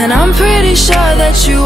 And I'm pretty sure that you